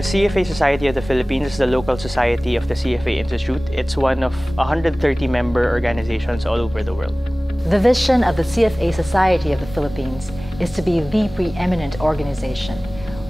The CFA Society of the Philippines is the local society of the CFA Institute. It's one of 130 member organizations all over the world. The vision of the CFA Society of the Philippines is to be the preeminent organization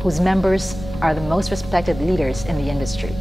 whose members are the most respected leaders in the industry.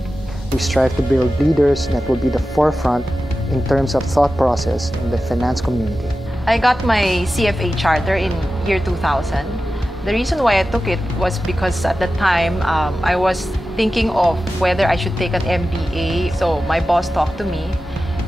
We strive to build leaders that will be the forefront in terms of thought process in the finance community. I got my CFA charter in year 2000. The reason why I took it was because at the time um, I was thinking of whether I should take an MBA. So my boss talked to me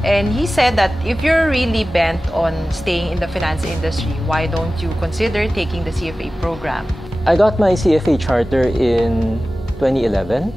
and he said that if you're really bent on staying in the finance industry, why don't you consider taking the CFA program? I got my CFA charter in 2011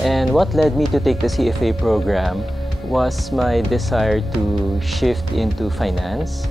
and what led me to take the CFA program was my desire to shift into finance.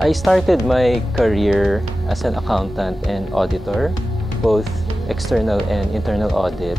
I started my career as an accountant and auditor, both external and internal audit.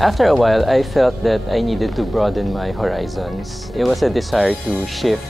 After a while, I felt that I needed to broaden my horizons. It was a desire to shift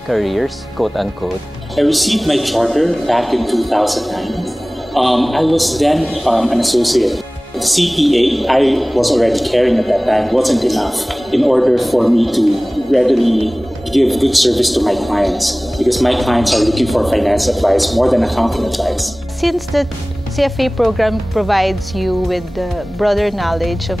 careers, quote unquote. I received my charter back in 2009. Um, I was then um, an associate. CPA I was already carrying at that time wasn't enough in order for me to readily give good service to my clients because my clients are looking for finance advice more than accounting advice. Since the CFA program provides you with the broader knowledge of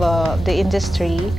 uh, the industry.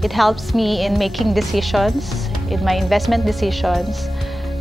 It helps me in making decisions, in my investment decisions.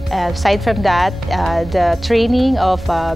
Uh, aside from that, uh, the training of uh,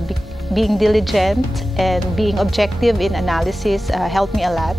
being diligent and being objective in analysis uh, helped me a lot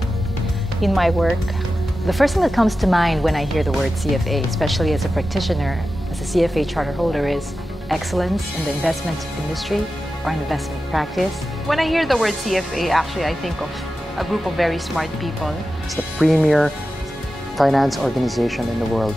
in my work. The first thing that comes to mind when I hear the word CFA, especially as a practitioner, as a CFA charter holder, is excellence in the investment industry or investment practice. When I hear the word CFA, actually, I think of a group of very smart people. It's the premier finance organization in the world,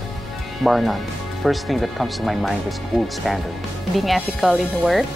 bar none. First thing that comes to my mind is gold standard. Being ethical in work.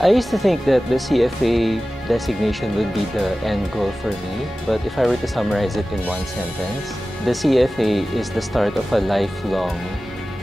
I used to think that the CFA designation would be the end goal for me, but if I were to summarize it in one sentence, the CFA is the start of a lifelong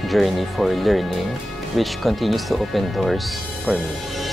journey for learning, which continues to open doors for me.